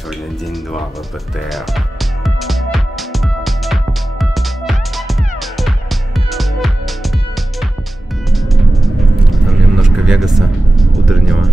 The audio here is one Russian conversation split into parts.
Сегодня день 2 ВПТ. Там немножко Вегаса утреннего,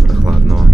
прохладного.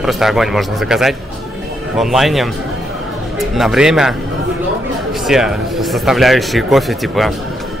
Просто огонь можно заказать в онлайне на время. Все составляющие кофе, типа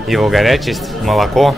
его горячесть, молоко.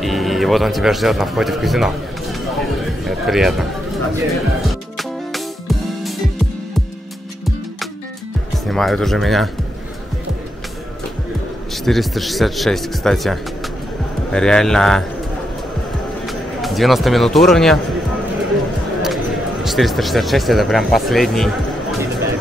И вот он тебя ждет на входе в казино. Это приятно. Снимают уже меня. 466, кстати. Реально 90 минут уровня. 466 это прям последний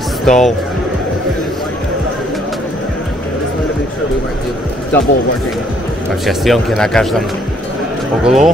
стол. Вообще съемки на каждом углу.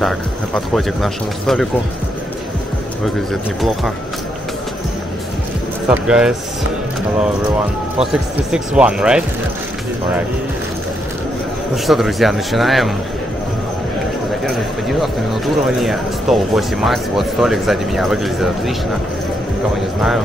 Так, на подходе к нашему столику. Выглядит неплохо. What's up, guys? Hello, everyone. For 66 one, right? Correct. Ну что, друзья, начинаем. Задерживаюсь по 90 минут уровня. Стол 8 макс. Вот столик сзади меня выглядит отлично. Никого не знаю.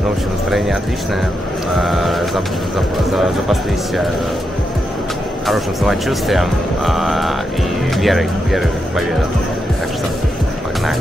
Ну, в общем, настроение отличное. За- запаслись э, хорошим самочувствием э, и верой, верой в победу. Так что погнали.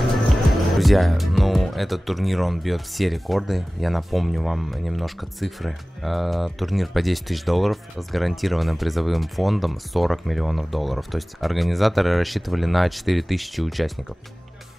Друзья, ну этот турнир он бьет все рекорды. Я напомню вам немножко цифры. Э, турнир по 10 тысяч долларов с гарантированным призовым фондом 40 миллионов долларов. То есть организаторы рассчитывали на 4 тысячи участников.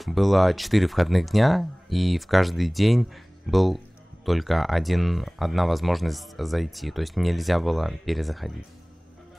Было 4 входных дня, и в каждый день был только один, одна возможность зайти. То есть нельзя было перезаходить.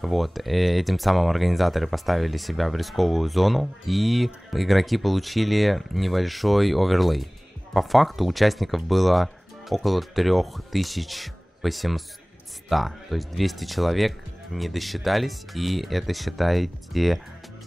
Вот, э, этим самым организаторы поставили себя в рисковую зону, и игроки получили небольшой оверлей. По факту участников было около 3800, то есть 200 человек не досчитались, и это, считайте,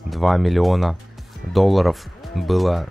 2 миллиона долларов было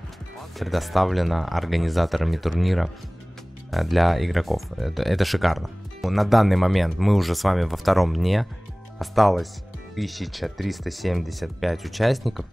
предоставлено организаторами турнира для игроков. Это, это шикарно. На данный момент мы уже с вами во втором дне. Осталось 1375 участников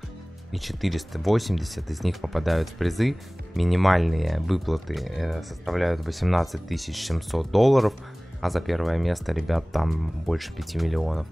и 480 из них попадают в призы. Минимальные выплаты э, составляют 18 700 долларов, а за первое место, ребят, там больше 5 миллионов.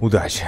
Удачи!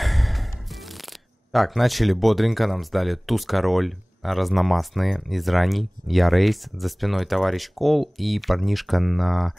Так, начали бодренько, нам сдали туз король, разномастные из ранней. Я рейс, за спиной товарищ Кол и парнишка на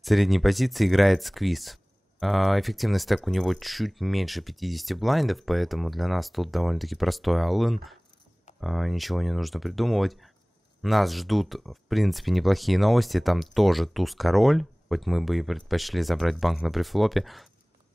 средней позиции играет сквиз. А, Эффективный стек у него чуть меньше 50 блайндов, поэтому для нас тут довольно-таки простой алын. Ничего не нужно придумывать. Нас ждут, в принципе, неплохие новости. Там тоже туз король, хоть мы бы и предпочли забрать банк на префлопе.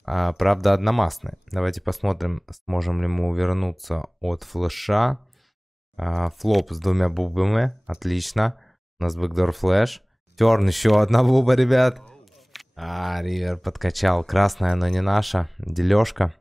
А, правда, одномастная. Давайте посмотрим, сможем ли мы увернуться от флеша. А, флоп с двумя бубами. Отлично. У нас бэкдор флеш. Терн еще одна буба, ребят. А, Ривер подкачал. Красная, но не наша. Дележка.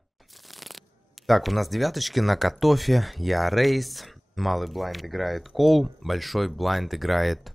Так, у нас девяточки на катофе. Я рейз. Малый блайнд играет кол. Большой блайнд играет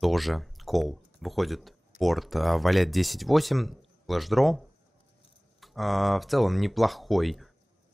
тоже кол. Выходит порт а, валет 10-8. Флэш-дро. А, в целом неплохой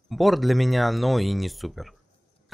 борт для меня, но и не супер.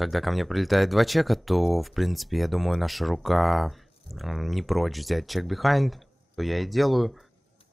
Когда ко мне прилетает два чека, то, в принципе, я думаю, наша рука не прочь взять чек behind, что я и делаю.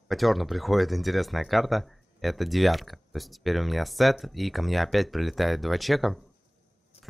По терну приходит интересная карта, это девятка. То есть теперь у меня сет, и ко мне опять прилетает два чека.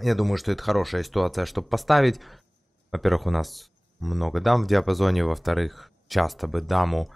Я думаю, что это хорошая ситуация, чтобы поставить. Во-первых, у нас много дам в диапазоне, во-вторых, часто бы даму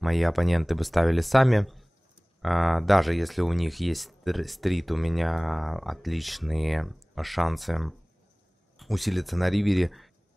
мои оппоненты бы ставили сами. А, даже если у них есть стр- стрит, у меня отличные шансы усилиться на ривере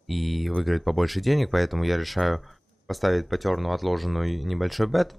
и выиграть побольше денег, поэтому я решаю поставить по терну отложенную небольшой бет.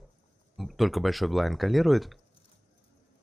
Только большой блайн калирует.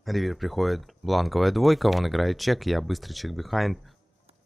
Ривер приходит бланковая двойка, он играет чек, я быстрый чек behind.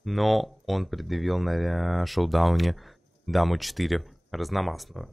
Но он предъявил на э, шоудауне даму 4 разномастную.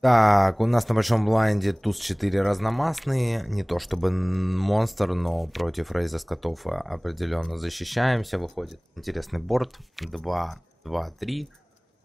Так, у нас на большом блайнде туз 4 разномастные. Не то чтобы монстр, но против Рейза Скотов определенно защищаемся. Выходит интересный борт. Два 2, 3.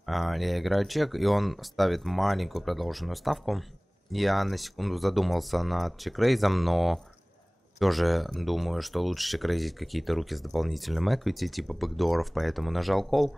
А, я играю чек, и он ставит маленькую продолженную ставку. Я на секунду задумался над чекрейзом, но все же думаю, что лучше чекрейзить какие-то руки с дополнительным equity, типа бэкдоров, поэтому нажал кол.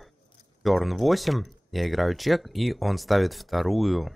Turn 8, я играю чек, и он ставит вторую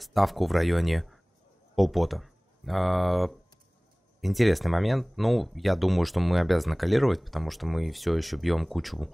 ставку в районе полпота. А, интересный момент. Ну, я думаю, что мы обязаны калировать, потому что мы все еще бьем кучу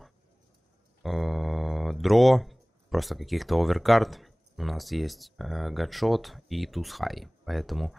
э, дро, просто каких-то оверкарт. У нас есть э, гадшот и туз хай. Поэтому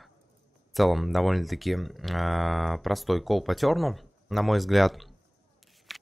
в целом довольно-таки э, простой кол по терну, на мой взгляд.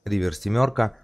Ривер семерка.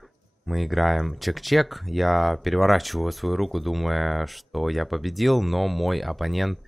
Мы играем чек-чек. Я переворачиваю свою руку, думая, что я победил, но мой оппонент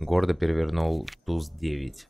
гордо перевернул туз 9.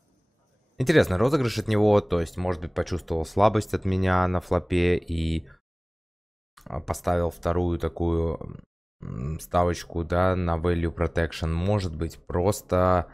Интересный розыгрыш от него, то есть, может быть, почувствовал слабость от меня на флопе и а, поставил вторую такую ставочку, да, на value protection. Может быть, просто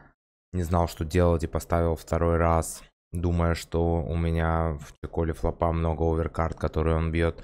не знал, что делать и поставил второй раз, думая, что у меня в чеколе флопа много оверкарт, которые он бьет.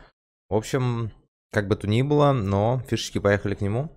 В общем, как бы то ни было, но фишечки поехали к нему.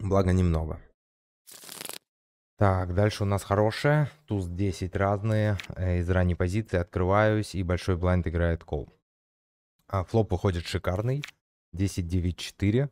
Благо немного. Так, дальше у нас хорошая. Туз 10 разные. Э, из ранней позиции открываюсь, и большой блайнд играет кол. А флоп выходит шикарный. 10-9-4.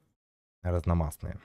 Разномастные.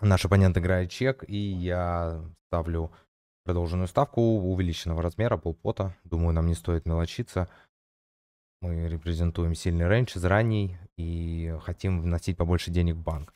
Наш оппонент играет чек, и я ставлю продолженную ставку увеличенного размера, полпота. Думаю, нам не стоит мелочиться. Мы репрезентуем сильный range из ранней и хотим вносить побольше денег в банк.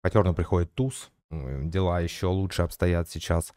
По терну приходит туз. Дела еще лучше обстоят сейчас.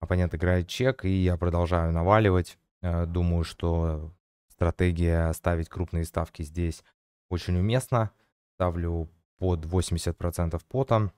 Оппонент играет чек, и я продолжаю наваливать. Э, думаю, что стратегия ставить крупные ставки здесь очень уместна. Ставлю под 80% пота.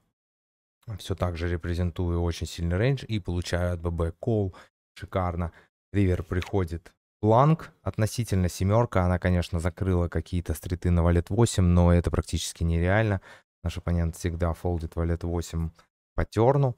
Все так же репрезентую очень сильный range и получаю от ББ кол. Шикарно. Ривер приходит бланк относительно семерка. Она, конечно, закрыла какие-то стриты на валет 8, но это практически нереально. Наш оппонент всегда фолдит валет 8 по терну.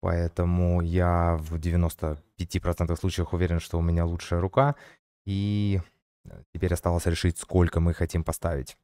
Поэтому я в 95% случаев уверен, что у меня лучшая рука. И э, теперь осталось решить, сколько мы хотим поставить.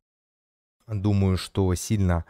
Думаю, что сильно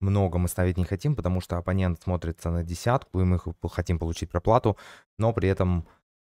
много мы ставить не хотим, потому что оппонент смотрится на десятку, и мы хотим получить проплату, но при этом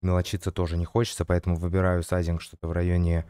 мелочиться тоже не хочется, поэтому выбираю сайзинг что-то в районе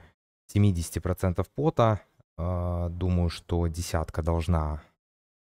70% пота. А, думаю, что десятка должна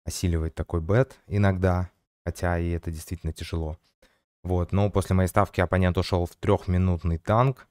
осиливать такой бет иногда, хотя и это действительно тяжело. Вот, но после моей ставки оппонент ушел в трехминутный танк,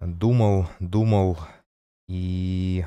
думал, думал и,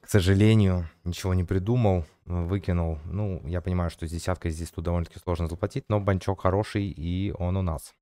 к сожалению, ничего не придумал, выкинул. Ну, я понимаю, что с десяткой здесь тут довольно-таки сложно заплатить, но банчок хороший, и он у нас.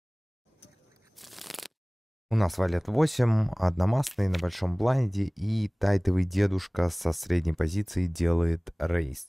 У нас валет 8, одномастный на большом блайнде, и тайтовый дедушка со средней позиции делает рейс.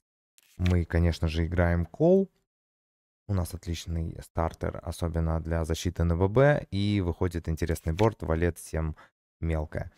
Мы, конечно же, играем кол. У нас отличный стартер, особенно для защиты на ВБ. И выходит интересный борт, валет 7 мелкая.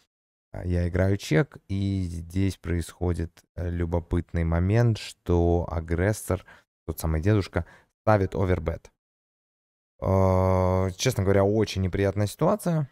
А, я играю чек, и здесь происходит э, любопытный момент, что агрессор, тот самый дедушка, ставит овербет. Честно говоря, очень неприятная ситуация.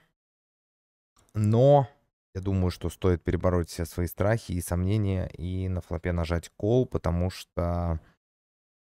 Но я думаю, что стоит перебороть все свои страхи и сомнения и на флопе нажать кол, потому что,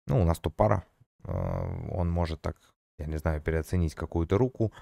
ну, у нас тут пара. Он может так, я не знаю, переоценить какую-то руку.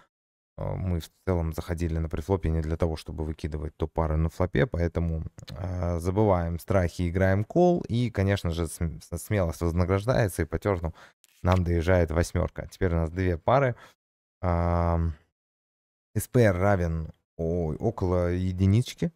Э, мы в целом заходили на префлопе не для того, чтобы выкидывать топ-пары на флопе, поэтому э, забываем страхи, играем кол, и, конечно же, смелость вознаграждается, и по терну нам доезжает восьмерка. Теперь у нас две пары. Э, СПР равен о, около единички.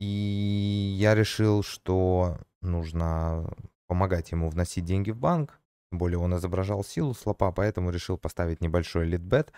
И я решил, что нужно помогать ему вносить деньги в банк. Более он изображал силу слопа, поэтому решил поставить небольшой литбет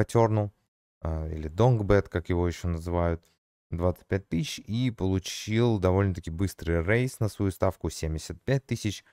по терну. Э, или донгбет, как его еще называют. 25 тысяч. И получил довольно-таки быстрый рейс на свою ставку 75 тысяч.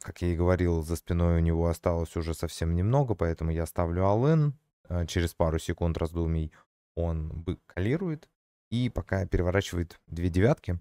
Как я и говорил, за спиной у него осталось уже совсем немного, поэтому я ставлю. Э, через пару секунд раздумий он калирует и пока переворачивает две девятки.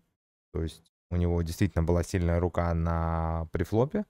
То есть у него действительно была сильная рука на прифлопе,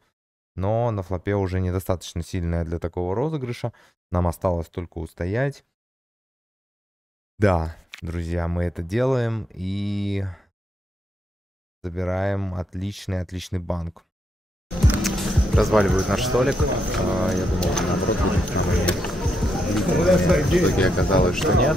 но на флопе уже недостаточно сильная для такого розыгрыша. Нам осталось только устоять. Да, Друзья, мы это делаем и забираем отличный, отличный банк. Разваливают наш столик. А, я думал, наоборот, будет В итоге оказалось, что нет.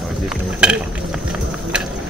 Но здесь мы неплохо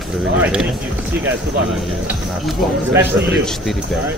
провели время. Наш стол 4-5.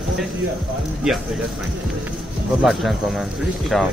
Good luck, gentlemen. Ciao.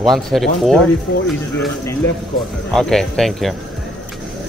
134? 134 is the left corner. Окей, okay, thank you.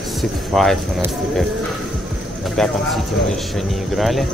Sit 5 у нас теперь. На пятом сити мы еще не играли.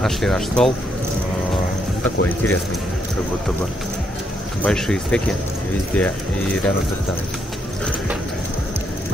Нашли наш стол. Э, Такой интересный, как будто бы. Большие стеки везде и рядом стеной.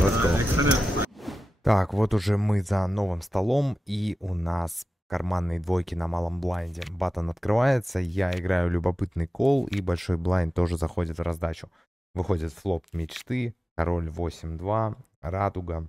Let's go. Так, вот уже мы за новым столом, и у нас карманные двойки на малом блайнде. Баттон открывается, я играю любопытный кол, и большой блайнд тоже заходит в раздачу. Выходит флоп мечты, король 8-2, радуга.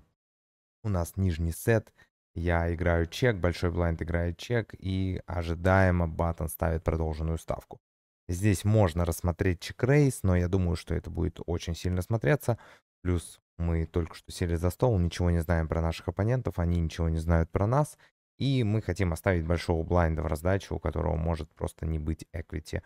У нас нижний сет, я играю чек, большой блайнд играет чек, и ожидаемо button ставит продолженную ставку. Здесь можно рассмотреть check-raise, но я думаю, что это будет очень сильно смотреться. Плюс мы только что сели за стол, ничего не знаем про наших оппонентов, они ничего не знают про нас. И мы хотим оставить большого блайнда в раздачу, у которого может просто не быть equity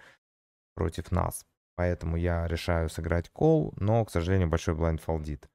против нас. Поэтому я решаю сыграть call, но, к сожалению, большой блайнд фолдит.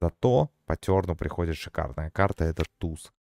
Зато по терну приходит шикарная карта, это туз,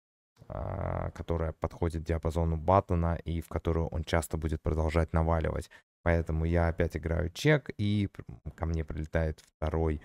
а, которая подходит диапазону Баттона и в которую он часто будет продолжать наваливать. Поэтому я опять играю чек, и ко мне прилетает второй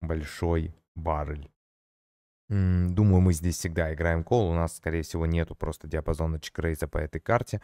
большой баррель. Думаю, мы здесь всегда играем кол. У нас, скорее всего, нету просто диапазона чекрейза по этой карте.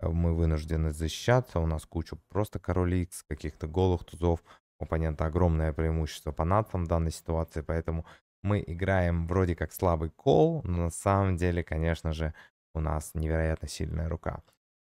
Э, мы вынуждены защищаться. У нас куча просто король X, каких-то голых тузов. У оппонента огромное преимущество по натфам в данной ситуации, поэтому мы играем вроде как слабый кол, но на самом деле, конечно же, у нас невероятно сильная рука.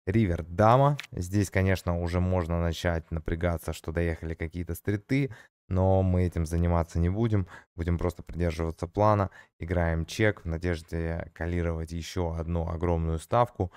Ривер дама. Здесь, конечно, уже можно начать напрягаться, что доехали какие-то стриты, но мы этим заниматься не будем. Будем просто придерживаться плана. Играем чек в надежде калировать еще одну огромную ставку.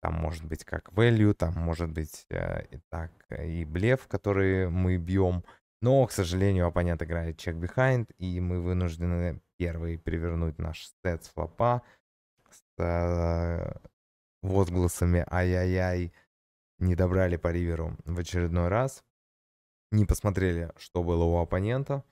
Там может быть как value, там может быть э, и так и блеф, который мы бьем. Но, к сожалению, оппонент играет чек behind, и мы вынуждены первый перевернуть наш сет с флопа с э, возгласами «Ай-яй-яй, не добрали по риверу» в очередной раз не посмотрели, что было у оппонента.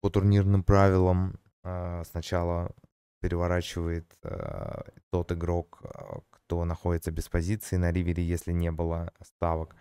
По турнирным правилам э, сначала переворачивает э, тот игрок, э, кто находится без позиции на ривере, если не было ставок.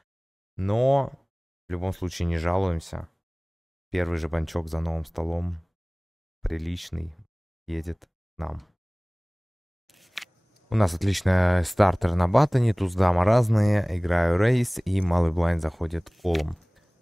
Но в любом случае не жалуемся. Первый же банчок за новым столом приличный едет нам. У нас отличный стартер на баттоне, туз дама разные, играю рейс и малый блайнд заходит колом.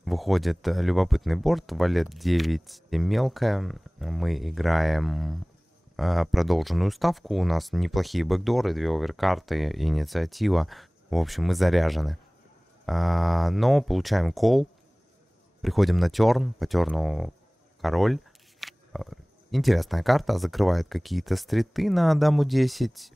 Выходит э, любопытный борт, валет 9 мелкая. Мы играем э, продолженную ставку. У нас неплохие бэкдоры, две оверкарты, инициатива. В общем, мы заряжены. А, но получаем кол. Приходим на терн. По терну король. Э, интересная карта. Закрывает какие-то стриты на даму 10.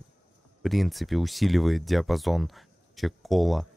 В принципе, усиливает диапазон чек-кола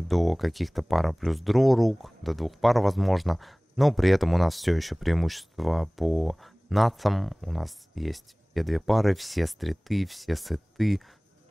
до каких-то пара плюс дро рук, до двух пар возможно. Но при этом у нас все еще преимущество по нацам. У нас есть все две пары, все стриты, все сеты.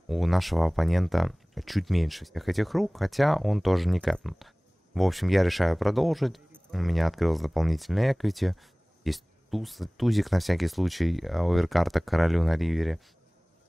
У нашего оппонента чуть меньше всех этих рук, хотя он тоже не капнут. В общем, я решаю продолжить. У меня открылось дополнительное эквити. Есть туз, тузик на всякий случай, оверкарта королю на ривере.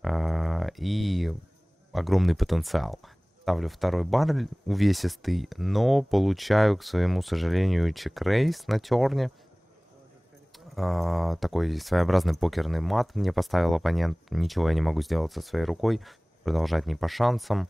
А, и огромный потенциал ставлю второй баррель увесистый, но получаю, к своему сожалению, чек-рейс на терне. А, такой своеобразный покерный мат мне поставил оппонент. Ничего я не могу сделать со своей рукой. Продолжать не по шансам.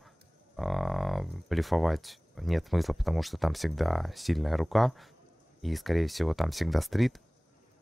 А, блефовать нет смысла, потому что там всегда сильная рука. И, скорее всего, там всегда стрит.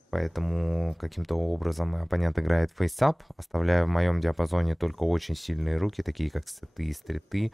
Поэтому каким-то образом оппонент играет face-up, оставляя в моем диапазоне только очень сильные руки, такие как сеты и стриты,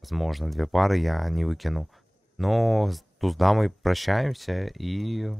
Возможно, две пары я не выкину. Но с дамой прощаемся и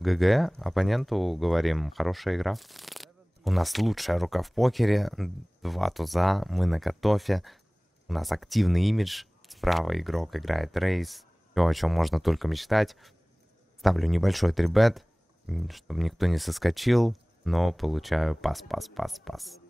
GG оппоненту говорим, хорошая игра. У нас лучшая рука в покере, два туза, мы на готове. У нас активный имидж, справа игрок играет рейс, все, о чем можно только мечтать. Ставлю небольшой трибет, чтобы никто не соскочил, но получаю пас, пас, пас, пас.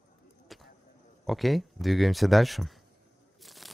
Окей, двигаемся дальше.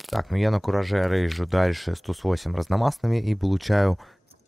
Так, ну я на кураже рейжу дальше 108 разномастными и получаю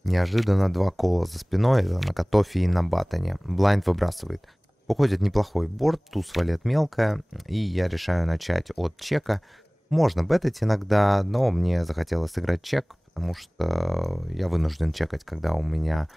неожиданно два кола за спиной. Это на Котофе и на Батоне. Блайнд выбрасывает. Уходит неплохой борт, туз валет мелкая, и я решаю начать от чека. Можно бетать иногда, но мне захотелось сыграть чек, потому что я вынужден чекать, когда у меня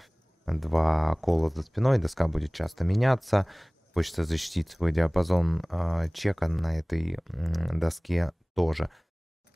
два кола за спиной, доска будет часто меняться. Хочется защитить свой диапазон э, чека на этой э, доске тоже.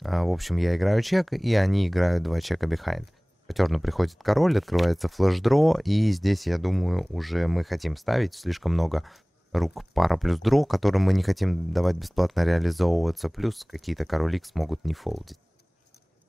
Э, в общем, я играю чек, и они играют два чека behind. По терну приходит король, открывается флеш-дро, и здесь, я думаю, уже мы хотим ставить слишком много рук пара плюс дро, которым мы не хотим давать бесплатно реализовываться, плюс какие-то король X могут не фолдить.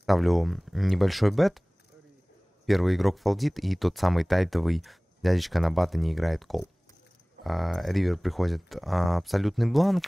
Ставлю небольшой бет. Первый игрок фолдит, и тот самый тайтовый дядечка на бата не играет кол. А, ривер приходит а, абсолютный бланк.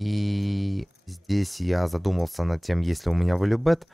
И здесь я задумался над тем, есть ли у меня валюбет.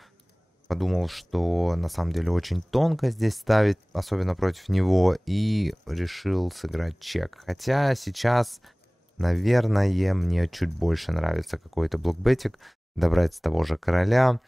Подумал, что на самом деле очень тонко здесь ставить, особенно против него. И решил сыграть чек. Хотя сейчас, наверное, мне чуть больше нравится какой-то блокбетик. Добрать с того же короля.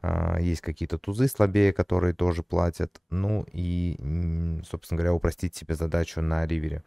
А, есть какие-то тузы слабее, которые тоже платят. Ну и, собственно говоря, упростить себе задачу на ривере.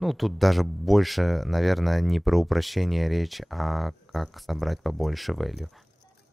Ну, тут даже больше, наверное, не про упрощение речь, а как собрать побольше value.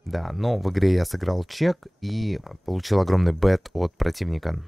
Да, но в игре я сыграл чек и получил огромный бет от противника.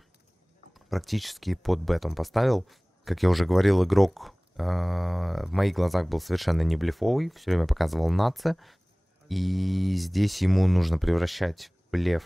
Практически под бет он поставил. Как я уже говорил, игрок э, в моих глазах был совершенно не блефовый. Все время показывал нации. И здесь ему нужно превращать в блеф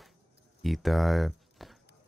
какие-то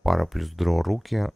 пара плюс дро руки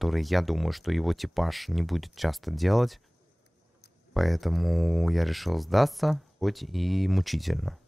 который я думаю, что его типаж не будет часто делать. Поэтому я решил сдаться, хоть и мучительно.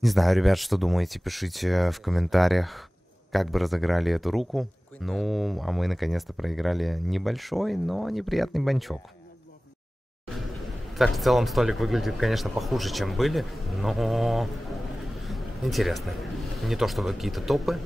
Не знаю, ребят, что думаете, пишите в комментариях, как бы разыграли эту руку. Ну, а мы наконец-то проиграли небольшой, но неприятный банчок. Так, в целом столик выглядит, конечно, похуже, чем были, но интересно. Не то чтобы какие-то топы,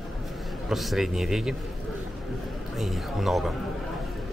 просто средние реги и их много.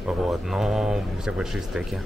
Вот, но все большие стеки.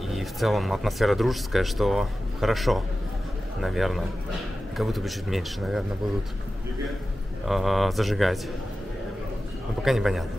И в целом атмосфера дружеская, что хорошо, наверное. Как будто бы чуть меньше, наверное, будут э, зажигать. Но пока непонятно.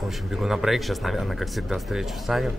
В общем, бегу на брейк. Сейчас, наверное, как всегда, встречу Саню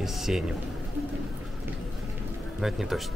и Сеню. Но это не точно.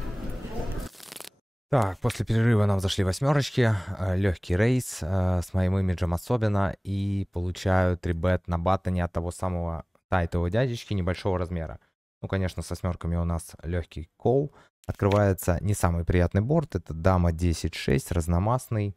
Так, после перерыва нам зашли восьмерочки, э, легкий рейс э, с моим имиджем особенно, и получаю 3 на баттоне от того самого тайтового дядечки небольшого размера. Ну, конечно, с восьмерками у нас легкий кол. Открывается не самый приятный борт, это дама 10-6, разномастный.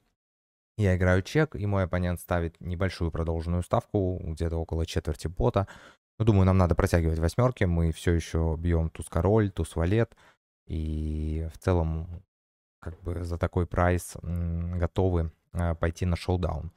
Я играю чек, и мой оппонент ставит небольшую продолженную ставку, где-то около четверти бота. Ну, думаю, нам надо протягивать восьмерки, мы все еще бьем туз-король, туз-валет, и в целом как бы за такой прайс готовы э, пойти на шоу-даун.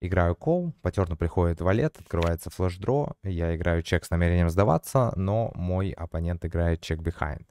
Играю кол, по терну приходит валет, открывается флеш-дро, я играю чек с намерением сдаваться, но мой оппонент играет чек behind.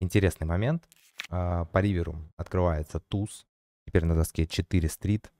Интересный момент. Э, по риверу открывается туз, теперь на доске 4 стрит,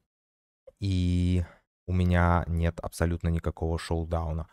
и у меня нет абсолютно никакого шоу-дауна.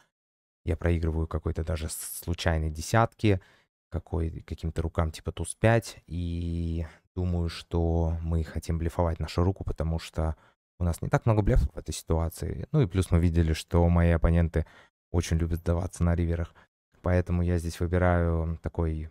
Я проигрываю какой-то даже случайной десятки, какой, каким-то рукам типа туз 5, и Думаю, что мы хотим блефовать нашу руку, потому что у нас не так много блефов в этой ситуации. Ну и плюс мы видели, что мои оппоненты очень любят сдаваться на риверах. Поэтому я здесь выбираю такой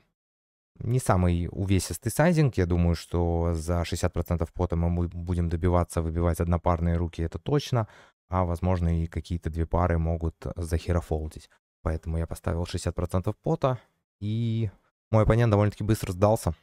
не самый увесистый сайзинг. Я думаю, что за 60% пота мы будем добиваться выбивать однопарные руки, это точно. А возможно и какие-то две пары могут захерофолдить. Поэтому я поставил 60% пота. И мой оппонент довольно-таки быстро сдался.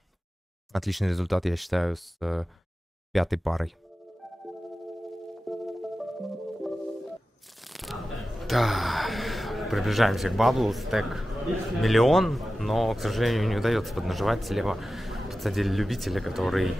Отличный результат, я считаю, с э, пятой парой. Да, приближаемся к баблу. Стек миллион, но, к сожалению, не удается поднаживать. Слева подсадили любителя, который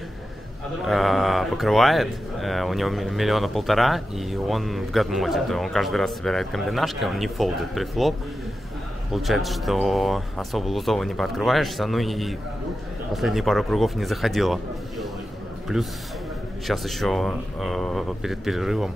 э, покрывает. Э, у него миллиона полтора, и он в гадмоте. То он каждый раз собирает комбинашки, он не фолдит при флоп. Получается, что особо лузово не пооткрываешься, ну и последние пару кругов не заходило. Плюс Сейчас еще э, перед перерывом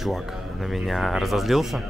чувак на меня разозлился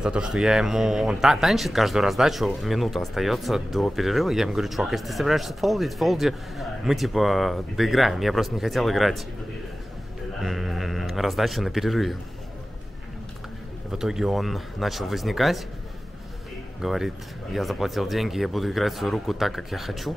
за то, что я ему... Он та танчит каждую раздачу, минута остается до перерыва. Я ему говорю, чувак, если ты собираешься фолдить, фолди, мы типа доиграем. Я просто не хотел играть раздачу на перерыве. В итоге он начал возникать. Говорит, я заплатил деньги, я буду играть свою руку так, как я хочу.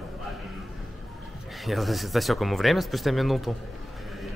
Я засек ему время спустя минуту.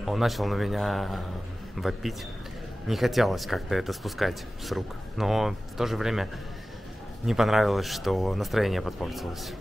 Он начал на меня вопить. Не хотелось как-то это спускать с рук. Но в то же время не понравилось, что настроение подпортилось.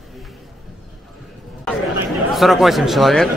48 человек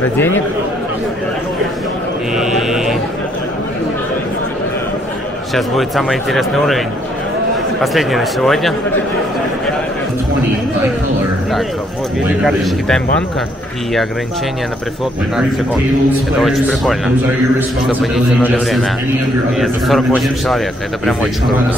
до денег. И сейчас будет самый интересный уровень. Последний на сегодня. Так, вот ввели карточки таймбанка и ограничение на префлоп 15 секунд. Это очень прикольно, чтобы не тянули время. И это 48 человек, это прям очень круто.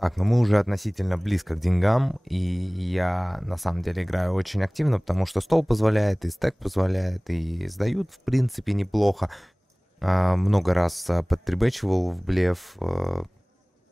Так, ну мы уже относительно близко к деньгам, и я на самом деле играю очень активно, потому что стол позволяет, и стек позволяет, и сдают в принципе неплохо. А, много раз а, подтрибечивал в блеф, а,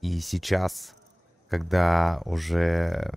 и сейчас, когда уже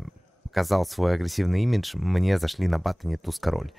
показал свой агрессивный имидж, мне зашли на баттоне туз король.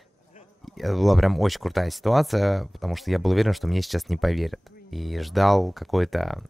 Это была прям очень крутая ситуация, потому что я был уверен, что мне сейчас не поверят. И ждал какой-то,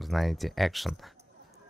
знаете, экшен.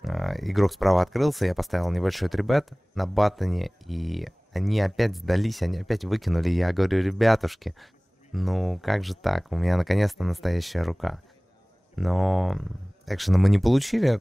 Игрок справа открылся, я поставил небольшой трибет на баттоне, и они опять сдались, они опять выкинули. Я говорю, ребятушки, ну как же так? У меня наконец-то настоящая рука. Но экшена мы не получили,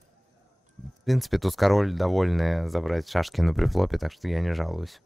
в принципе, туз король довольны забрать шашки на префлопе, так что я не жалуюсь.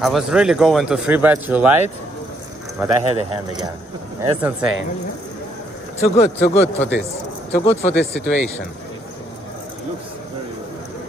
I was really going to free bet you light, but I had a hand again. It's insane. Too good, too good for this. Too good for this situation.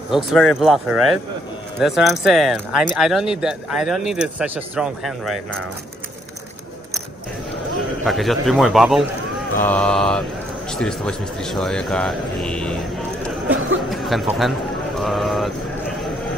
Looks very bluffy, right? That's what I'm saying. I, I don't need that. I don't need it such a strong hand right now. Так, идет прямой бабл. 483 человека и hand for hand. Э,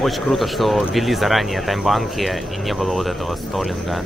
очень круто, что ввели заранее таймбанки и не было вот этого столинга.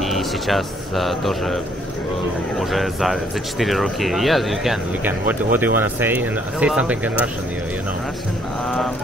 И сейчас uh, тоже uh, уже за, за 4 руки. Yeah, you can, you can. What, what do you want to say? In, say something in Russian, you, you know. Russian? Um,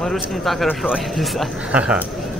мой русский не так хорошо, я не знаю.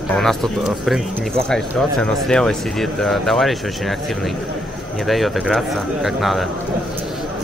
У нас тут, в принципе, неплохая ситуация, но слева сидит э, товарищ очень активный, не дает играться как надо.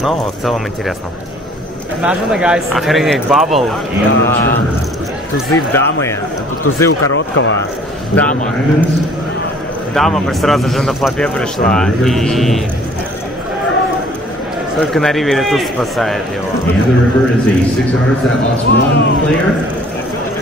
Но в целом интересно. Охренеть, бабл. Тузы в дамы. Тузы у короткого. Дама. Дама сразу же на флопе пришла. И только на ривере туз спасает его.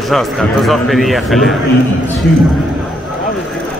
Жестко. Тузов переехали.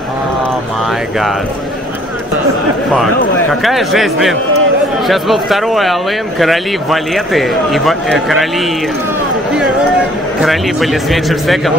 О май гад. Фак. Какая жесть, блин. Сейчас был второй Алын, короли валеты и э, короли... Короли были с меньшим стеком,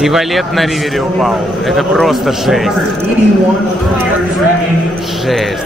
и валет на ривере упал. Это просто жесть. Жесть.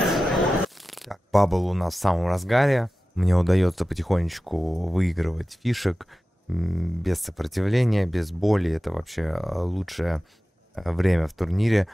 Так, бабл у нас в самом разгаре. Мне удается потихонечку выигрывать фишек без сопротивления, без боли. Это вообще э, лучшее э, время в турнире.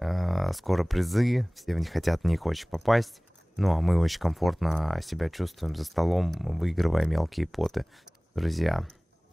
Э, скоро призы, все в них хотят в них попасть. Ну, а мы очень комфортно себя чувствуем за столом, выигрывая мелкие поты. Друзья,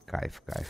кайф, кайф.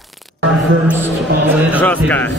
Жестко.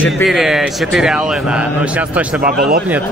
Четыре, четыре алына. Ну, сейчас точно баба лопнет.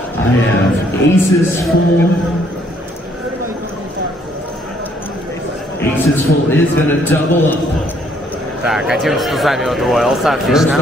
Так, один с тузами удвоился, отлично.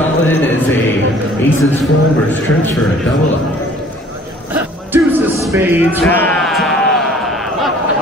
Aces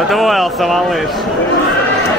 Удвоился, малыш.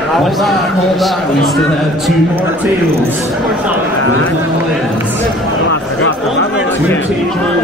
Hold on, hold on. We still have two more tables.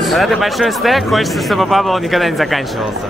Когда ты большой стек, хочется, чтобы бабл никогда не заканчивался.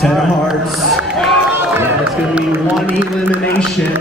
Ten hearts. Yeah, it's going to be one elimination.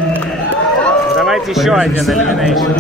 Давайте еще один elimination.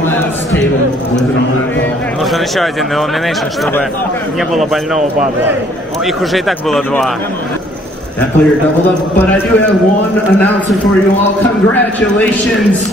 Нужен еще один elimination, чтобы не было больного бабла. Их уже и так было два. That player doubled up, but I do have one announcement for you all. Congratulations!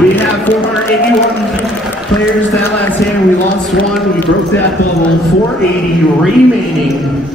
We have 481 players that last hand. We lost one. We broke that bubble. 480 remaining.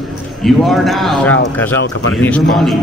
You are now Жалко, жалко in the парнишку. money.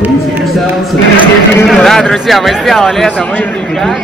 Please get yourselves some Да, друзья, мы сделали это, мы деньга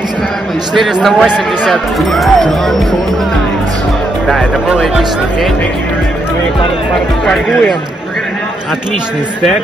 480. Done for the night. Да, это был эпичный день. Мы пар- пар- торгуем. Отличный стек.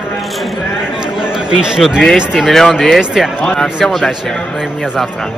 1200, миллион двести. А, Всем удачи. Ну и мне завтра.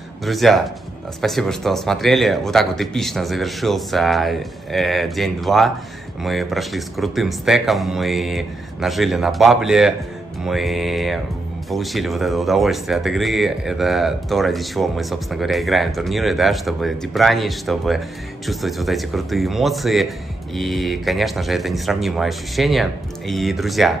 Друзья, спасибо, что смотрели. Вот так вот эпично завершился э, день 2. Мы прошли с крутым стеком, мы нажили на бабле, мы получили вот это удовольствие от игры. Это то, ради чего мы, собственно говоря, играем турниры, да, чтобы депранить, чтобы чувствовать вот эти крутые эмоции. И, конечно же, это несравнимое ощущение. И, друзья,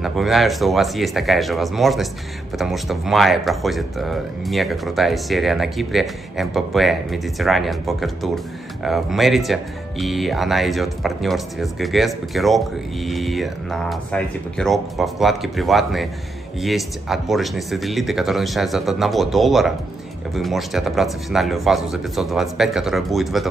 напоминаю, что у вас есть такая же возможность, потому что в мае проходит э, мега крутая серия на Кипре MPP Mediterranean Poker Tour э, в Мерите. И она идет в партнерстве с GG, с PokerOK. И на сайте PokerOK во вкладке «Приватные» есть отборочные сателлиты, которые начинаются от 1 доллара. Вы можете отобраться в финальную фазу за 525, которая будет в это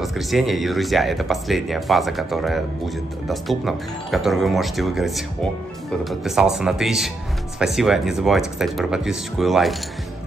воскресенье. И, друзья, это последняя фаза, которая будет доступна, в которой вы можете выиграть... О, кто-то подписался на Twitch. Спасибо. Не забывайте, кстати, про подписочку и лайк.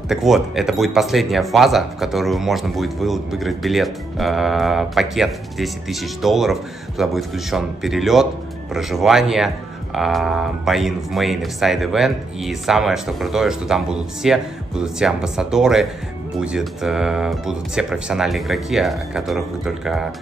Так вот, это будет последняя фаза, в которую можно будет вы- выиграть билет, э, пакет 10 тысяч долларов. Туда будет включен перелет, проживание, buy-in в main и в side event. И самое, что крутое, что там будут все, будут все амбассадоры, будет, э, будут все профессиональные игроки, о которых вы только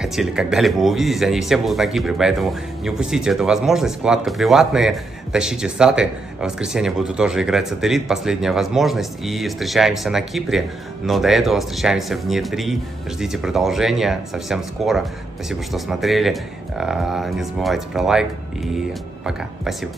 хотели когда-либо увидеть, они все будут на Кипре, поэтому не упустите эту возможность. Вкладка «Приватные», тащите саты. В воскресенье буду тоже играть сателлит, последняя возможность. И встречаемся на Кипре, но до этого встречаемся вне 3. Ждите продолжения совсем скоро. Спасибо, что смотрели. А, Не забывайте про лайк и пока. Спасибо.